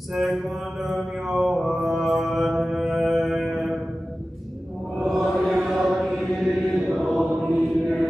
secundum Ioannem. Gloria Dei Domine.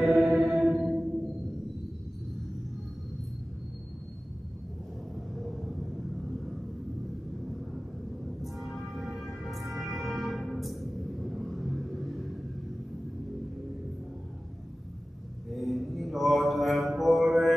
Venino tempore,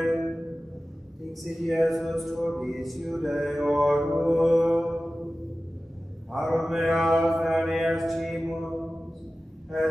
dixit Iesus turbis Iudeo,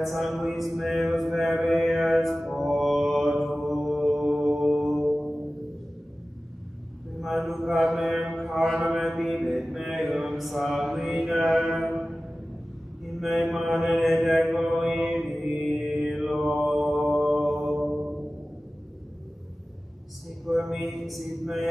et sanguis meus veries potu. Manuca meum carnam et bibit meum sanguinem, in me manen et ego in illo. Sicur mi me,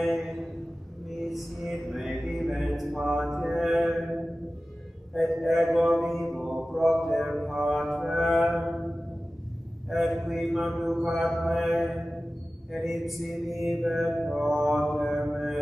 mi sit me vivens pater, et ego vivo propter pater, per qui manducat me, et ipsi liber pote me.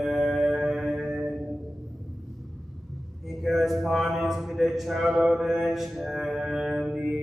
Ices panis quide cielo descendi,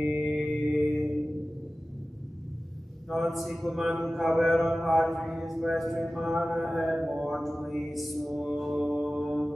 non sicum manca vero patris vestri mane et mortuis sum,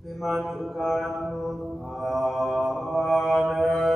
qui manducat nun panem,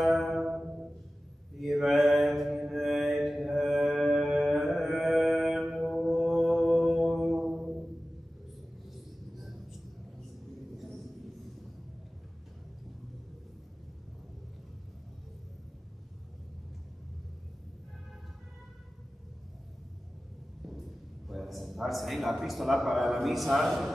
Pueden sentarse en la epístola para la misa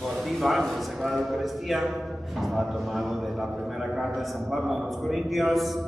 cortiva de Sagrada Eucaristía. Está tomado de la primera carta de San Pablo a los Corintios.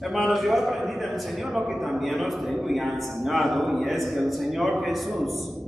Hermanos, yo aprendí del Señor lo que también os tengo ya enseñado, y es que el Señor Jesús,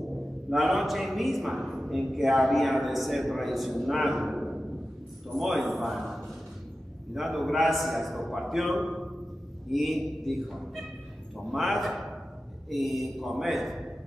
la noche misma en que había de ser traicionado, tomó el pan y dando gracias lo partió y dijo, tomad y comed,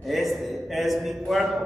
este es mi cuerpo,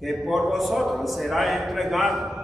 que por vosotros será entregado.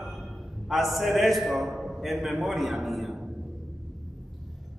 Haced esto en memoria mía.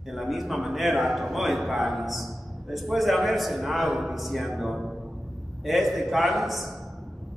De la misma manera tomó el cáliz, después de haber cenado, diciendo, este cáliz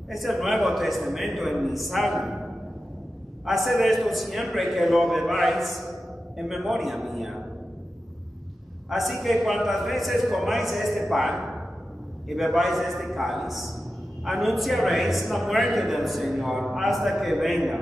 es el nuevo testamento en mi sangre. Haced esto siempre que lo bebáis en memoria mía. Así que cuantas veces comáis este pan y bebáis este cáliz, anunciaréis la muerte del Señor hasta que venga.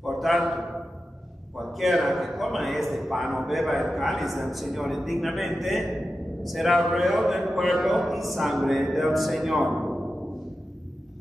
Por tanto, cualquiera que coma este pan o beba el cáliz del Señor indignamente, será reo del cuerpo y sangre del Señor.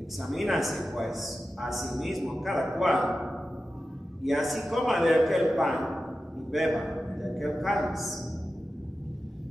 Examínase pues a sí mismo cada cual, y así coma de aquel pan y beba aquel cáliz.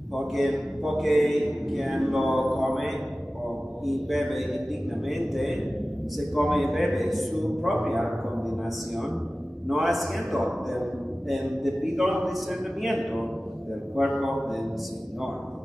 Porque, porque quien lo come o- y bebe indignamente, se come y bebe su propia condenación, no haciendo del, del debido discernimiento del cuerpo del Señor.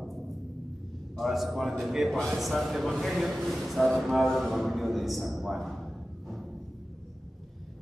Ahora se ponen de pie para el Santo Evangelio, está tomado el Evangelio de San Juan.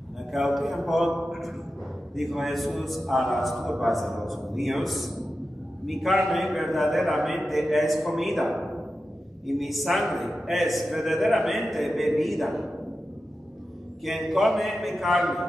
En aquel tiempo dijo Jesús a las turbas de los judíos, mi carne verdaderamente es comida y mi sangre es verdaderamente bebida. Quien come mi carne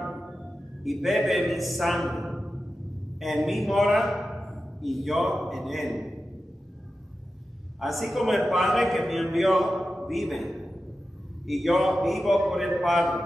y bebe mi sangre, en mí mora y yo en él. Así como el Padre que me envió vive, y yo vivo por el Padre,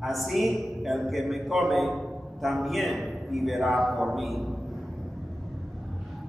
así el que me come también vivirá por mí.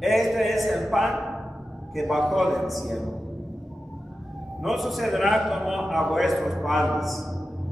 Este es el pan que bajó del cielo. No sucederá como a vuestros padres,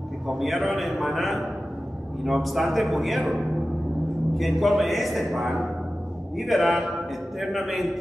que comieron el maná y no obstante murieron. Quien come este pan vivirá eternamente.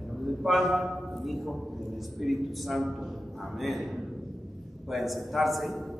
En nombre del Padre, del Hijo y del Espíritu Santo. Amén. Pueden sentarse.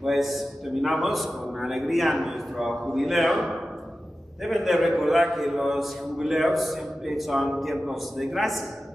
Pues terminamos con alegría nuestro jubileo. Deben de recordar que los jubileos siempre son tiempos de gracia,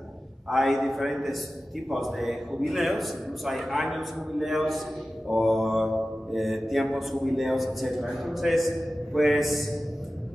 hay diferentes tipos de jubileos, incluso hay años jubileos o eh, tiempos jubileos, etc. Entonces, pues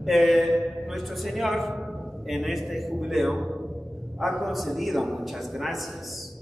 eh, nuestro Señor en este jubileo ha concedido muchas gracias.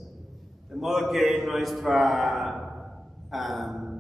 De modo que nuestra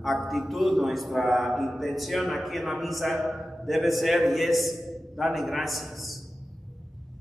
actitud, nuestra intención aquí en la misa debe ser y es darle gracias.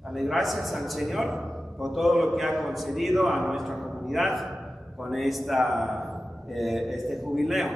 Darle gracias al Señor por todo lo que ha concedido a nuestra comunidad con esta, eh, este jubileo.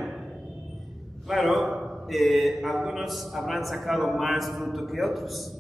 Claro, eh, algunos habrán sacado más fruto que otros.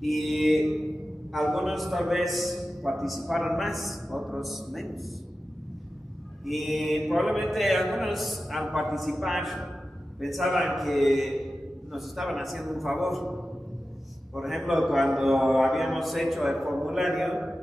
Y algunos tal vez participaron más, otros menos. Y probablemente algunos al participar pensaban que nos estaban haciendo un favor. Por ejemplo, cuando habíamos hecho el formulario,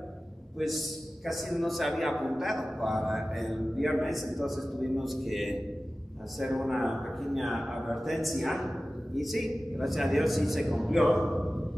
pues casi no se había apuntado para el viernes, entonces tuvimos que hacer una pequeña advertencia. Y sí, gracias a Dios sí se cumplió.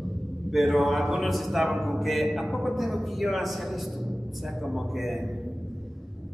Pero algunos estaban con que, ¿a poco tengo que yo hacer esto? O sea, como que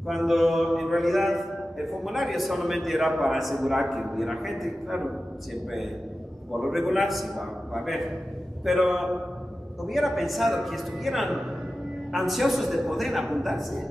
cuando en realidad el formulario solamente era para asegurar que hubiera gente, claro, siempre por lo regular sí va, va a haber. Pero hubiera pensado que estuvieran ansiosos de poder apuntarse,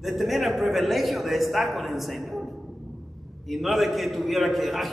de tener el privilegio de estar con el Señor y no de que tuviera que, ay,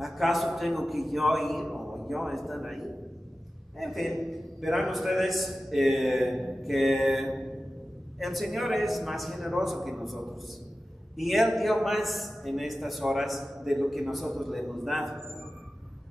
¿acaso tengo que yo ir o yo estar ahí? En fin, verán ustedes eh, que el Señor es más generoso que nosotros. Y Él dio más en estas horas de lo que nosotros le hemos dado.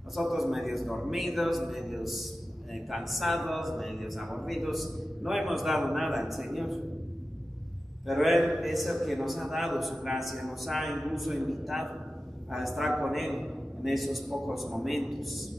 Nosotros medios dormidos, medios eh, cansados, medios aburridos, no hemos dado nada al Señor. Pero Él es el que nos ha dado su gracia, nos ha incluso invitado a estar con Él en esos pocos momentos.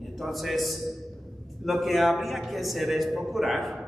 Entonces, lo que habría que hacer es procurar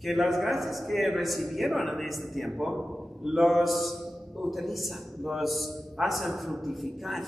que las gracias que recibieron en este tiempo los utilizan, los hacen fructificar.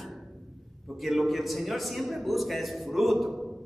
Porque lo que el Señor siempre busca es fruto.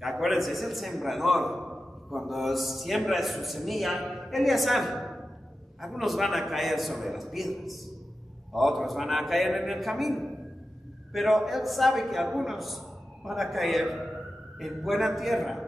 Acuérdense, es el sembrador. Cuando siembra su semilla, Él ya sabe algunos van a caer sobre las piedras, otros van a caer en el camino. Pero Él sabe que algunos van a caer en buena tierra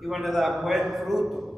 y van a dar buen fruto.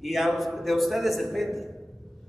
Y de ustedes depende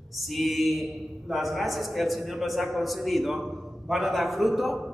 si las gracias que el Señor les ha concedido van a dar fruto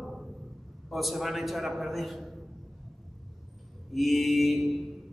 o se van a echar a perder. Y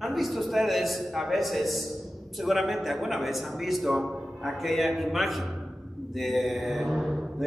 han visto ustedes a veces seguramente alguna vez han visto aquella imagen de,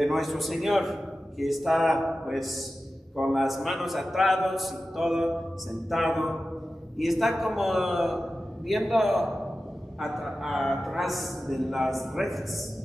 nuestro Señor que está pues con las manos atadas y todo sentado y está como viendo atrás de las rejas,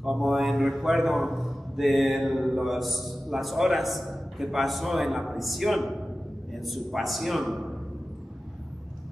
como en recuerdo de las horas que pasó en la prisión, en su pasión.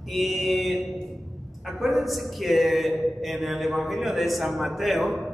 Y Acuérdense que en el Evangelio de San Mateo,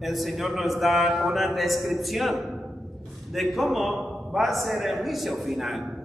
el Señor nos da una descripción de cómo va a ser el juicio final.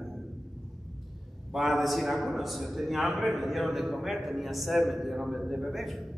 Va a decir algunos, yo tenía hambre, me dieron de comer, tenía sed, me dieron de beber.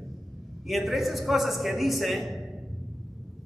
Y entre esas cosas que dice,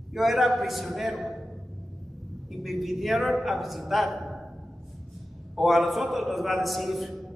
yo era prisionero y me pidieron a visitar. O a nosotros nos va a decir,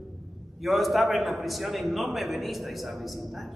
yo estaba en la prisión y no me venisteis a visitar.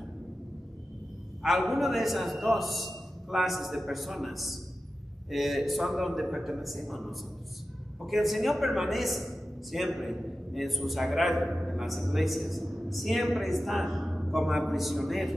Alguna de esas dos clases de personas eh, son donde pertenecemos nosotros. Porque el Señor permanece siempre en su sagrado, en las iglesias. Siempre está como prisionero.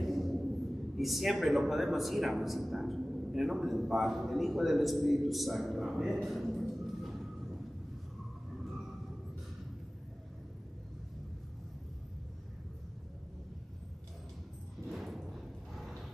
Y siempre lo podemos ir a visitar. En el nombre del Padre, del Hijo y del Espíritu Santo. Amén.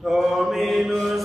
Dominus